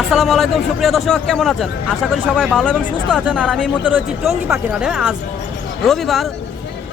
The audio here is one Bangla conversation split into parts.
আসসালামু আলাইকুম, সুপ্রিয় দর্শক, কেমন আছেন? আশা করি সবাই ভালো এবং সুস্থ আছেন। আর আমি মতো রয়েছি টঙ্গি পাখির হাটে আজ রবিবার,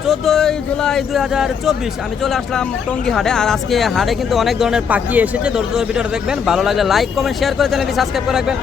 চোদ্দোই জুলাই দুই হাজার চব্বিশ। আমি চলে আসলাম টঙ্গি হাটে। আর আজকে হাটে কিন্তু অনেক ধরনের পাখি এসেছে। দর্দ ভিডিওটা দেখবেন। ভালো লাগলে লাইক কমেন্ট শেয়ার করে চ্যানেলটি সাবস্ক্রাইব করে রাখবেন।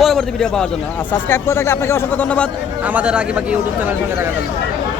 পরবর্তী ভিডিও পাওয়ার জন্য। আর সাবস্ক্রাইব করে থাকলে আপনাকে অসংখ্য ধন্যবাদ। আমাদের আগে বাকি ইউটিউব চ্যানেলের সঙ্গে থাকার জন্য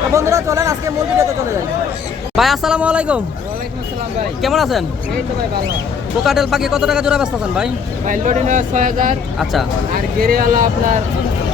তো বন্ধুরা চলেন আজকে মূল ভিডিওতে চলে যাই। ভাই আসসালামু আলাইকুম। ভাই। কেমন আছেন? এই তো ভাই ভালো। পোকাটেল পাখি কত টাকা জোড়া ব্যস্ত আছেন ভাই ভাই লোডিনো ছয় হাজার। আচ্ছা। আর গেরেওয়ালা আপনার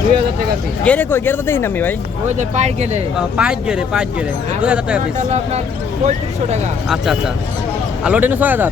দুই হাজার টাকা পিস গেরে কই? গেরে তো দেখি আমি ভাই। ওই যে পাই গেলে পাইট গেরে পাইট গেরে। দুই হাজার টাকা পিস আপনার পঁয়ত্রিশশো টাকা। আচ্ছা আচ্ছা। আর লোডিনো ছয় হাজার?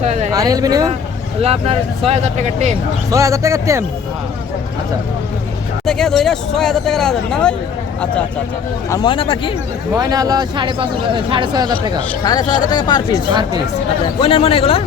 ছয় হাজার। আর এলবিনিও? হলো আপনার ছয় হাজার টাকা টেম। ছয় হাজার টাকা টেম? আচ্ছা। থেকে ধরে ছয় হাজার টাকা রাখা যাবে না ভাই? আচ্ছা আচ্ছা আচ্ছা। আর ময়না পাখি? ময়না হলো সাড়ে পাঁচ সাড়ে ছয় হাজার টাকা। সাড়ে ছয় হাজার টাকা পার পিস পার পিস আচ্ছা কোনের মনে এগুলা?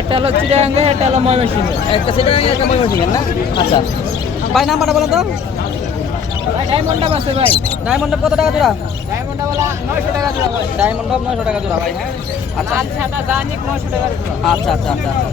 একটা হলো চিটাগাঙ্গে একটা হলো ময়মনসিংহে। একটা সেটা একটা ময়মনসিংহের না? আচ্ছা। ভাই নাম্বারটা বলেন তো। ভাই ডায়মন্ড আছে ভাই। ডায়মন্ড কত টাকা জোড়া? ডায়মন্ড টাকা জোড়া ভাই। ডায়মন্ড নয়শো টাকা জোড়া ভাই। হ্যাঁ আচ্ছা। লাল সাদা দানিক নয়শো টাকা জোড়া। আচ্ছা আচ্ছা আচ্ছা আচ্ছা।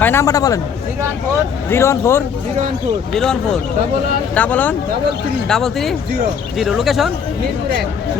ভাই নাম্বারটা বলেন। Zero one four. Zero one four. Zero one four. Zero one four. Double one double three double three zero zero location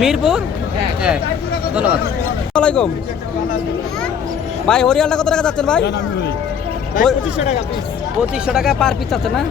Mirpur আসসালামাইকুম ভাই হরিয়ালটা কত টাকা যাচ্ছেন ভাই? পঁচিশশো টাকা পঁচিশশো টাকা পার পিস চাচ্ছেন না?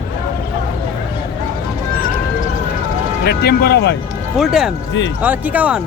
এটা টেম করা ভাই। ফুল টাইম জি। আর কি কাওয়ান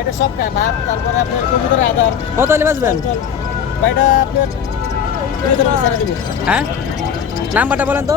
এটা সব খায় ভাত তারপরে আপনার কবুতরের আদার। কত হলে বেচবেন? ভাইটা আপনার হ্যাঁ? নাম্বারটা বলেন তো।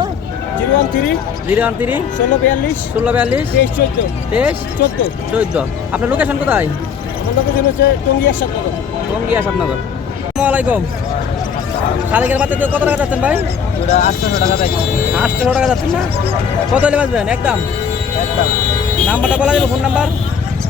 Zero one three zero one three ষোলো বিয়াল্লিশ ষোলো বিয়াল্লিশ তেইশ চোদ্দ। তেইশ চোদ্দ। চোদ্দ। আপনার লোকেশন কোথায়? আমার লোকেশন হচ্ছে টঙ্গি একসাথ টঙ্গি আসাদনগর আসসালামু আলাইকুম। শালিকের বাচ্চা কত টাকা যাচ্ছেন ভাই? আটশোশো টাকা দেয় আটশো টাকা যাচ্ছেন না? কত হলে বেচবেন? একদম? একদম। নাম্বারটা বলা যাবে ফোন নাম্বার?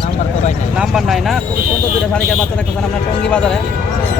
নাম্বার তো ভাই নাম্বার নাই না? খুব সুন্দর দুটো শালিকার বাচ্চা দেখতেছেন আপনার টঙ্গি বাজারে।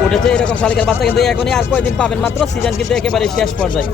উঠেছে এরকম শালিকার বাচ্চা কিন্তু এখনই আর কয়দিন পাবেন মাত্র? সিজন কিন্তু একেবারে শেষ পর্যায়ে।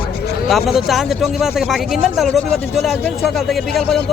তো আপনারা তো চান যে টঙ্গি বাজার থেকে পাখি কিনবেন তাহলে রবিবার দিন চলে আসবেন সকাল থেকে বিকাল পর্যন্ত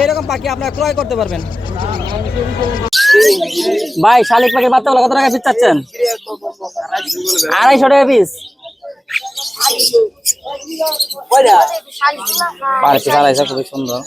এইরকম পাখি আপনারা ক্রয় করতে পারবেন। ভাই শালিক পাখির বাচ্চাগুলো কত টাকা পিস চাচ্ছেন? আড়াইশো টাকা পিস পার পিস আড়াইশো খুবই সুন্দর।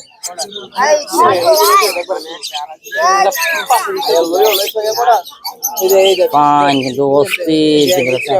পান কিন্তু অস্থির কিন্তু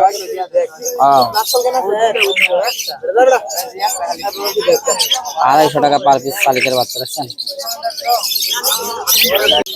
আড়াইশো টাকা পার পিস শালিকের বাচ্চা রাখছেন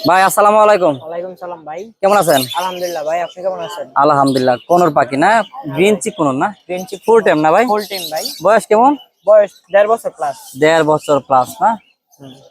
ভাই আসসালামু আলাইকুম। ওয়ালাইকুম সালাম ভাই। কেমন আছেন? আলহামদুলিল্লাহ ভাই আপনি কেমন আছেন? আলহামদুলিল্লাহ কোনোর পাখি না গ্রিন চিক কোনোর না? বেঞ্চি ফুল টাইম না ভাই? ফুল টিম ভাই। বয়স কেমন? বয়স দেড় বছর প্লাস দেড় বছর প্লাস না?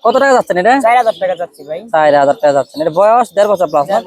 কত টাকা যাচ্ছেন এটা? চার হাজার টাকা যাচ্ছি ভাই। চার হাজার টাকা যাচ্ছেন। এটা বয়স দেড় বছর প্লাস না?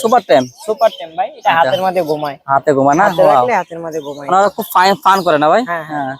সুপার টাইম সুপার টিম ভাই এটা হাতের মধ্যে ঘুমায়। হাতে না? হাতে রাখলে হাতের মধ্যে ঘুমায়। ওনারা খুব ফাইন ফান করে না ভাই? হ্যাঁ, হ্যাঁ।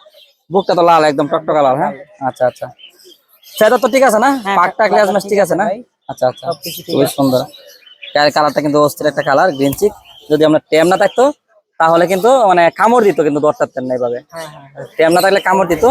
বুকটা তো লাল একদম টকটকা লাল হ্যাঁ? আচ্ছা আচ্ছা। সেটা তো ঠিক আছে না? হ্যাঁ, পাকটা গ্লাস ঠিক ঠিক আছে না। আচ্ছা আচ্ছা। খুবই সুন্দর। কালারটা কিন্তু অস্থির একটা কালার গ্রিন চিক যদি আমরা টেম না থাকতো তাহলে কিন্তু মানে কামড় দিত কিন্তু দরটার না এইভাবে হ্যাঁ হ্যাঁ টেম না থাকলে কামড় দিত।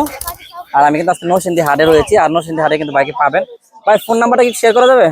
আর আমি কিন্তু আজকে নরসিংদী হাটে রয়েছি আর নরসিংদী হাটে কিন্তু বাইকে পাবেন। ভাই ফোন নাম্বারটা কি শেয়ার করা যাবে?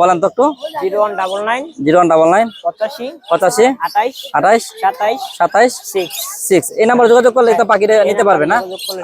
বলেন তো একটু। Zero one double nine zero one double nine পঁচাশি পঁচাশি আঠাইশ আঠাইশ সাতাইশ সাতাইশ সিক্স সিক্স এই নাম্বার যোগাযোগ করলে তো পাখিটা নিতে পারবে না?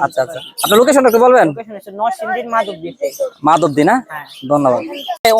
আচ্ছা আচ্ছা। আপনার লোকেশনটা একটু বলবেন? মাধবদী না? হ্যাঁ। ধন্যবাদ।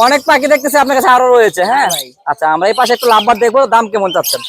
অনেক পাখি দেখতেছি আপনার কাছে আরও রয়েছে হ্যাঁ? আচ্ছা আমরা এই পাশে একটু লাভবার দেখব দাম কেমন চাচ্ছেন?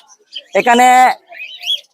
এখানে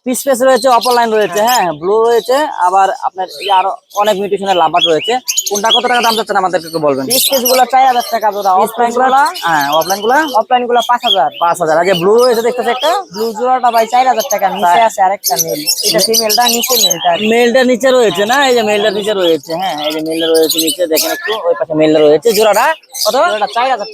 পিস পেস রয়েছে অপর লাইন রয়েছে হ্যাঁ ব্লু রয়েছে আবার আপনার আরও অনেক মিউটেশনের লাভার রয়েছে। কোনটা কত টাকা দাম চাচ্ছেন আমাদেরকে একটু বলবেন? পিস পিসগুলো চার হাজার টাকা জোড়া অফলাইনগুলা হ্যাঁ অফলাইনগুলো। অফলাইনগুলো পাঁচ হাজার। পাঁচ হাজার। আগে ব্লু রয়েছে দেখতেছি একটা। ব্লু জোড়াটা ভাই চার হাজার টাকা নিচে আছে আরেকটা মেল এটা ফিমেলটা নিচে মেলটা মেলটা নিচে রয়েছে না? এই যে মেলটা নিচে রয়েছে হ্যাঁ এই যে মেলটা রয়েছে নিচে দেখেন একটু ওই পাশে মেলটা রয়েছে। জোড়াটা কত? চার হাজার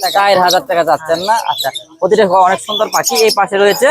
টাকা। চার হাজার টাকা যাচ্ছেন না? আচ্ছা প্রতিটা অনেক সুন্দর পাখি। এই পাশে রয়েছে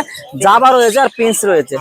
জাবা রয়েছে আর প্রিন্স রয়েছে।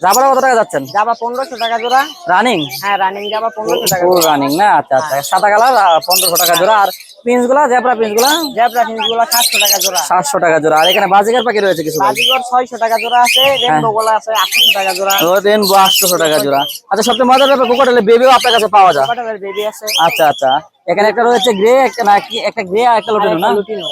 জাবারা কত টাকা যাচ্ছেন? যাবা পনেরোশো টাকা জোড়া। রানিং? হ্যাঁ রানিং যাবা পনেরোশো টাকা রানিং না? আচ্ছা আচ্ছা। সাদা কালার পনেরোশো টাকা জোড়া। আর পিন্সগুলা জেব্রা পিন্স জেব্রা ফিন্সগুলো সাতশো টাকা জোড়া। সাতশো টাকা জোড়া। আর এখানে বাজিকার পাখি রয়েছে কিছু বাজিগর ছয়শো টাকা জোড়া আছে রেনবো গুলো আছে আটশো টাকা জোড়া। ও দেন আটশোশো টাকা জোড়া। আচ্ছা সবচেয়ে মজার ব্যাপার কোকাটেলের বেবিও আপনার কাছে পাওয়া যায়। বেবি আছে। আচ্ছা আচ্ছা। এখানে একটা রয়েছে গ্রে একটা না কি একটা গ্রে আর একটা লুটিনো না? লুটিনো।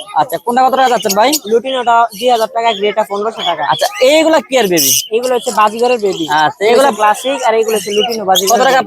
আচ্ছা কোনটা কত টাকা যাচ্ছেন ভাই? লুটিনোটা দুই হাজার টাকা গ্রেটা পনেরোশো টাকা। আচ্ছা এইগুলা কি আর বেবি এগুলো হচ্ছে বাজিগরের বেবি আচ্ছা এগুলো ক্লাসিক আর এগুলো হচ্ছে লুটিনো কত টাকা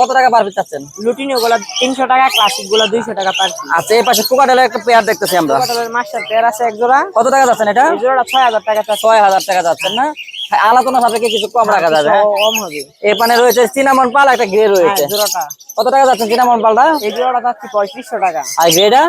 কত টাকা পার পিস চাচ্ছেন লুটিনো গুলো তিনশো টাকা ক্লাসিকগুলো দুইশো টাকা পার আচ্ছা এই পাশে কোকাটেলের একটা পেয়ার দেখতেছি আমরা। মাস্টার পেয়ার আছে এক জোড়া। কত টাকা যাচ্ছেন এটা? জোড়াটা ছয় হাজার টাকা ছয় হাজার টাকা যাচ্ছেন না? হ্যাঁ, আলোচনা সাপেক্ষে কিছু কম রাখা যাবে? হ্যাঁ? কম হবে। এখানে রয়েছে সিনামন পাল একটা গ্রে হ্যাঁ রয়েছে। জোড়াটা। কত টাকা যাচ্ছেন সিনামন পালটা? এই জোড়াটা চাচ্ছি পঁয়ত্রিশশো টাকা। আর গ্রেটা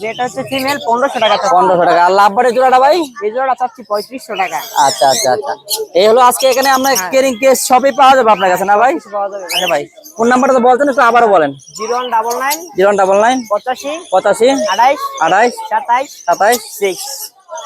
যেটা হচ্ছে ফিমেল পনেরোশো টাকা। পনেরোশো টাকা। আর লাভবারের জোড়াটা ভাই? এই জোড়া চাচ্ছি পঁয়ত্রিশশো টাকা। আচ্ছা আচ্ছা আচ্ছা। এই হলো আজকে এখানে আমরা কেরিং কেস সবই পাওয়া যাবে আপনার কাছে না ভাই? পাওয়া যাবে। আচ্ছা ভাই। ফোন নাম্বারটা তো বলছেন একটু আবারও বলেন। Zero one double nine zero double nine পঁচাশি পঁচাশি আড়াইশ আঠাইশ সাতাইশ সাতাইশ সিক্স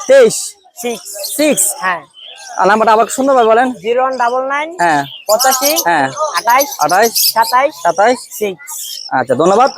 তেইশ সিক্স সিক্স। হ্যাঁ। আর নাম্বারটা আবার সুন্দরভাবে বলেন। জিরো ওয়ান ডাবল নাইন হ্যাঁ। পঁচাশি হ্যাঁ। আঠাইশ আঠাইশ সাতাইশ সাতাইশ সিক্স। আচ্ছা ধন্যবাদ।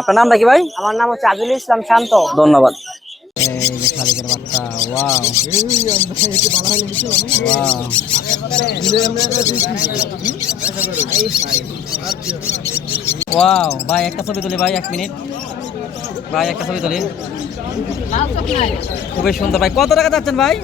আপনার নামটা কি ভাই? আমার নাম হচ্ছে আজুল ইসলাম শান্ত। ধন্যবাদ। ওয়াও ভাই একটা ছবি তুলি ভাই এক মিনিট। ভাই একটা ছবি তুলি। খুবই সুন্দর ভাই। কত টাকা যাচ্ছেন ভাই?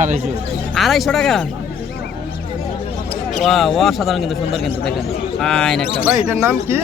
আড়াইশো। আড়াইশো টাকা? ওয়া ওয়া সাধারণ কিন্তু সুন্দর কিন্তু দেখেন। ফাইন একটা ভাই। এটার নাম কি?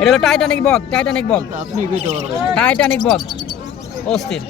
এটা হলো টাইটানিক বক টাইটানিক বক আপনি কইতে পারবেন। টাইটানিক বক অস্থির।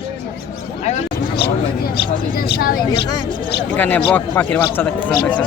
এখানে বক পাখির বাচ্চা দেখতেছেন, দেখছেন?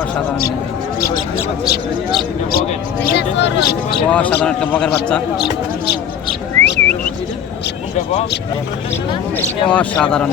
অসাধারণ। অসাধারণ একটা বকের বাচ্চা। অসাধারণ।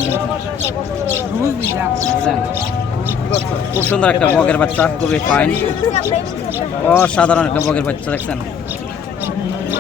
খুব সুন্দর একটা বকের বাচ্চা, খুবই ফাইন অসাধারণ একটা বকের বাচ্চা, দেখছেন?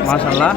মাশাল্লাহ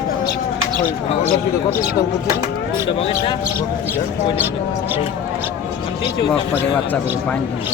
বক পাখির বাচ্চা খুবই ফাইন কিন্তু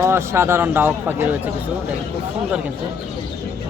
অসাধারণ ডাউক পাখি রয়েছে কিছু। দেখেন, খুব সুন্দর কিন্তু।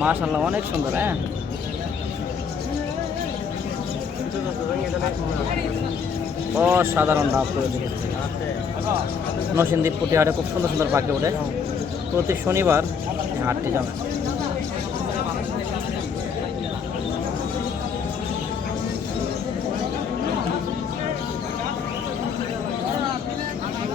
মাশাল্লাহ অনেক সুন্দর হ্যাঁ? অসাধারণ ডাউক রয়েছে কিছু নসিন্দীপ খুব সুন্দর সুন্দর পাখি ওঠে। প্রতি শনিবার হাটটি জমে